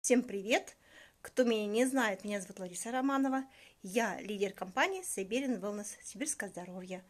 Всем привет! Кто меня не знает, меня зовут Лариса Романова. Я лидер компании Сибирин Wellness, Сибирское здоровье.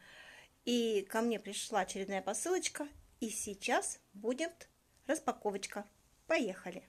И ко мне пришла очередная посылочка. И сейчас будет распаковочка. Поехали!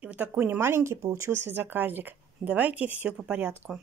И вот такой немаленький получился заказик. Давайте все по порядку.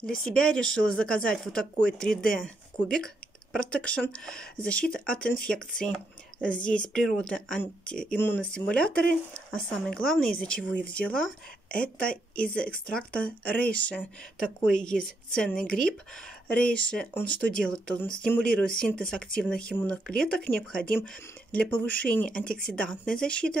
Для себя я решила заказать вот такой 3D кубик Protection, защита от инфекций. Здесь природа антииммуностимуляторы, а самое главное, из-за чего я взяла, это из экстракта рейши. Такой есть ценный гриб. Рейши, он что делает? Он стимулирует синтез активных иммунных клеток, необходим для повышения антиоксидантной защиты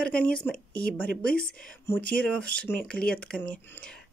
организма и борьбы с мутировавшими клетками.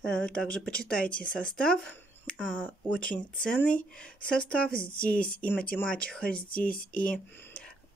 Э, также почитайте состав. А, очень ценный состав. Здесь и математика, здесь и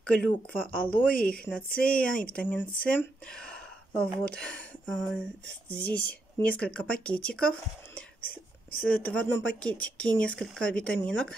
клюква, алоэ, эхиноцея, и витамин С. Вот. А, здесь несколько пакетиков. В одном пакетике несколько витаминок.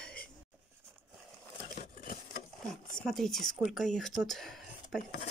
Смотрите, сколько их тут.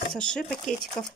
Саши пакетиков.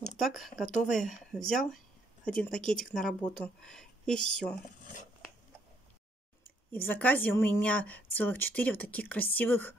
Вот так готовые взял один пакетик на работу и все. И в заказе у меня целых 4 вот таких красивых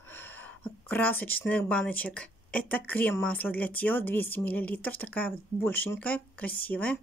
красочных баночек. Это крем-масло для тела 200 мл. Такая вот большенькая, красивая.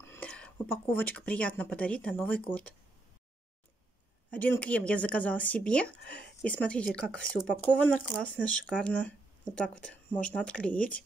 Упаковочка приятно подарить на Новый год. Один крем я заказала себе. И смотрите, как все упаковано. Классно, шикарно. Вот так вот можно отклеить.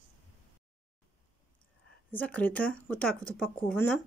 Закрыто. Вот так вот упаковано.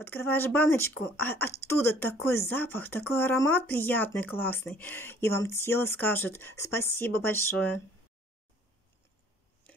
Открываешь баночку, а оттуда такой запах, такой аромат приятный, классный. И вам тело скажет спасибо большое.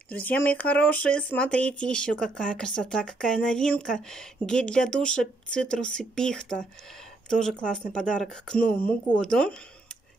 Друзья мои хорошие, смотрите еще какая красота, какая новинка. Гель для душа цитрус и пихта. Тоже классный подарок к Новому году.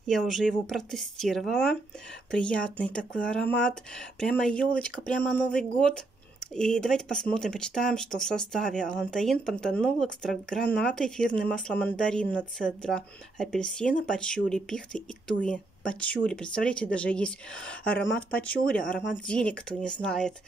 Я уже его протестировала. Приятный такой аромат. Прямо елочка, прямо Новый год. И давайте посмотрим, почитаем, что в составе алантаин, пантенол, экстракт граната, эфирное масло мандарина, цедра, апельсина, пачули, пихты и туи. Пачули, представляете, даже есть аромат пачули, аромат денег, кто не знает.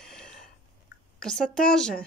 Красота же!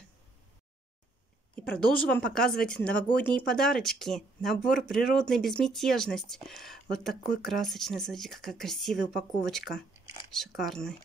И продолжу вам показывать новогодние подарочки. Набор природной безмятежность. Вот такой красочный, смотрите, какая красивая упаковочка. Шикарный.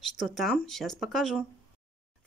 Что там? Сейчас покажу.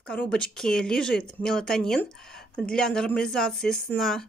Коробочке лежит мелатонин для нормализации сна,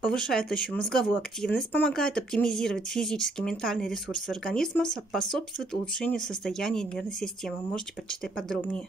повышает еще мозговую активность, помогает оптимизировать физические и ментальные ресурсы организма, способствует улучшению состояния нервной системы. Можете прочитать подробнее.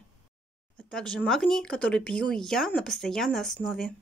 А также магний, который пью я на постоянной основе.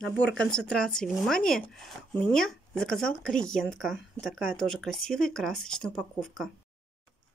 Набор концентрации внимания у меня заказала клиентка. Такая тоже красивая красочная упаковка.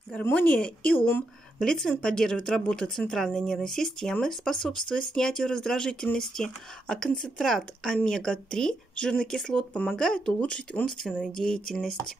Гармония и ум – Глицин поддерживает работу центральной нервной системы, способствуя снятию раздражительности, а концентрат омега-3 жирных кислот помогает улучшить умственную деятельность.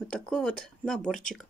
Вот такой вот наборчик.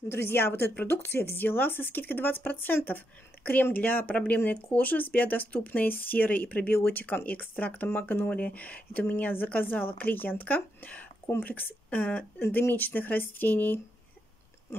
Друзья, вот эту продукцию я взяла со скидкой 20%. Крем для проблемной кожи с биодоступной серой и пробиотиком и экстрактом магнолии. Это у меня заказала клиентка. Комплекс э, эндемичных растений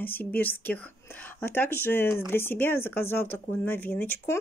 сибирских. А также для себя заказал такую новиночку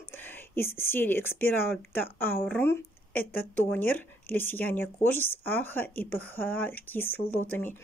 из серии Экспиральта Aurum. Это тонер для сияния кожи с АХА и ПХ кислотами.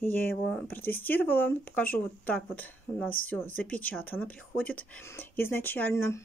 Я его протестировала. Покажу вот так вот. У нас все запечатано приходит изначально.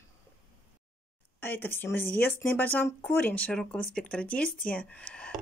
А это всем известный бальзам корень широкого спектра действия.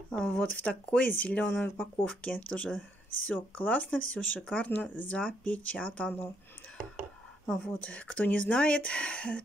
Вот в такой зеленой упаковке. Тоже все классно, все шикарно запечатано. Вот, кто не знает,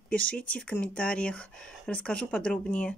пишите в комментариях, расскажу подробнее.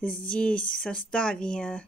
Здесь в составе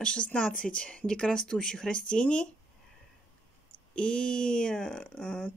16 дикорастущих растений и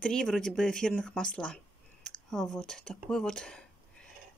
3 э, вроде бы эфирных масла. Вот такой вот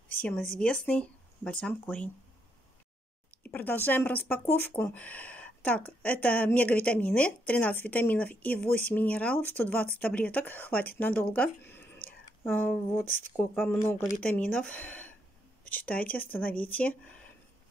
всем известный бальзам корень. И продолжаем распаковку. Так, это мегавитамины, 13 витаминов и 8 минералов, 120 таблеток, хватит надолго. А, вот сколько много витаминов. Почитайте, остановите.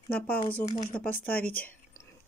На паузу можно поставить.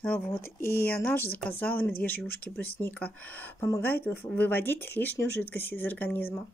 А, вот. И она же заказала медвежьи ушки брусника. Помогает выводить лишнюю жидкость из организма.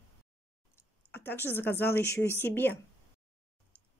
А также заказала еще и себе.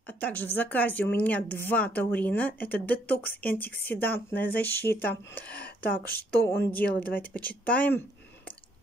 А также в заказе у меня два таурина. Это детокс и антиоксидантная защита. Так, что он делает? Давайте почитаем.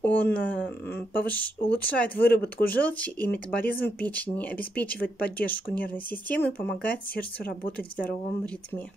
Он э, повыш... улучшает выработку желчи и метаболизм печени, обеспечивает поддержку нервной системы помогает сердцу работать в здоровом ритме.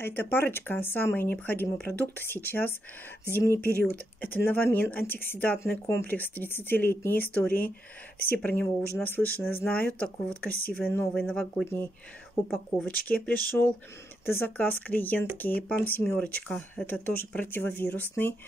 Эта парочка – самые необходимые продукты сейчас в зимний период. Это Новамин, антиоксидантный комплекс 30-летней истории. Все про него уже наслышаны, знают. Такой вот красивый новый новогодний упаковочке пришел. Это заказ клиентки. Пам семерочка. Это тоже противовирусный.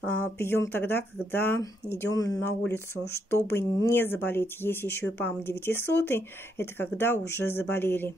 А, Пьем тогда, когда идем на улицу, чтобы не заболеть. Есть еще и пам 900. Это когда уже заболели.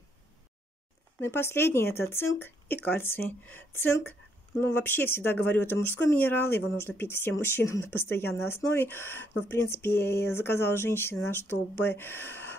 Ну и последний это цинк и кальций. Цинк, ну вообще всегда говорю, это мужской минерал, его нужно пить всем мужчинам на постоянной основе. Но в принципе заказала женщина, чтобы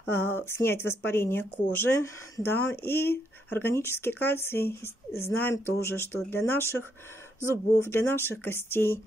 э, снять воспаление кожи, да, и органический кальций знаем тоже, что для наших зубов, для наших костей.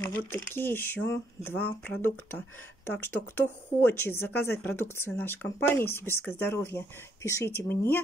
Вот такие еще два продукта. Так что, кто хочет заказать продукцию нашей компании «Сибирское здоровье», пишите мне.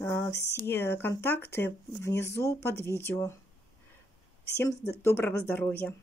Э, все контакты внизу под видео. Всем доброго здоровья!